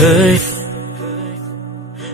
حیف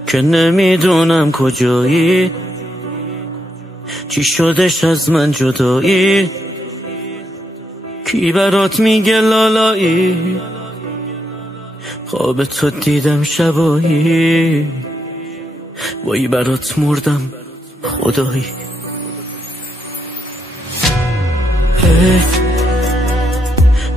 که نمی‌دونم کجایی. چی شدش از من جدایی؟ کی برات میگه لالایی؟ خواب تو دیدم شبایی. وای برات مردم خدایی. حیف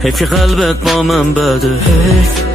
حیفی قلبت با من بده. حیف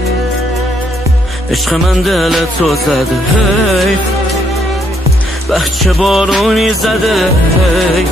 عشق من دلت تو زده حیف بچه بارونی زده حیف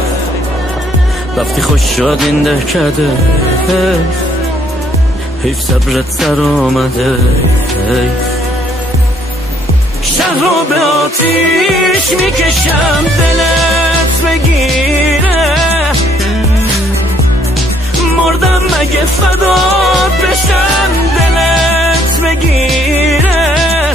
رفتی خوش شد این دهکده حیف حیف صبرت سر آمده حیف شهر رو به آتیش می‌کشم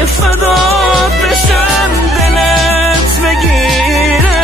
مگه فدات بشم دلت بگیره.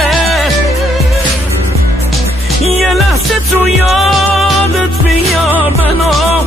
یه لحظه تو یادت بیار منو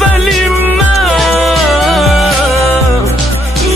ولی من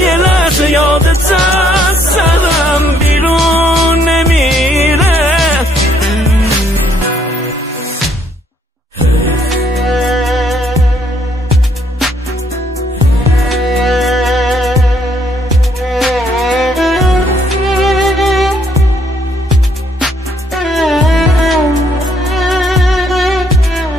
یه لحظه یادت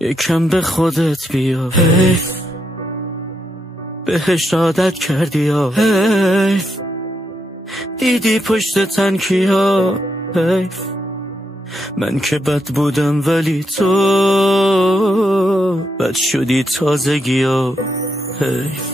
یکم به خودت بیا. حیف. بهش عادت کردی یا حیف. دیدی پشت تنکیا حیف. من که بد بودم ولی تو بد شدی تازگی ها. حیف.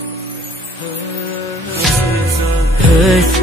حیف.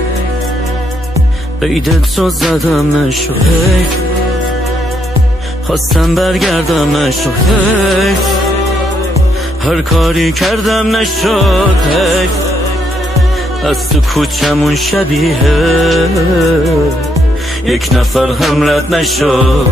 قید تو زدم نشد حیف. خواستم برگردم نشد هر کاری کردم نشد از تو کوچمون شبیه. یک نفر هم رد نشد.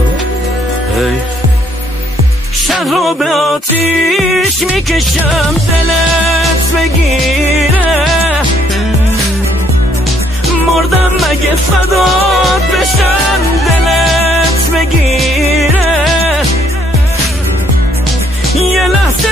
شهر رو به آتیش می‌کشم دلت بگیره.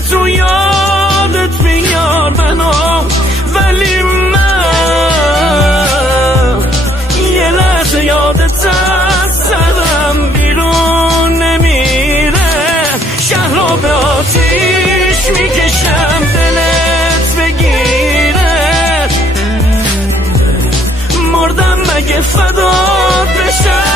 自由。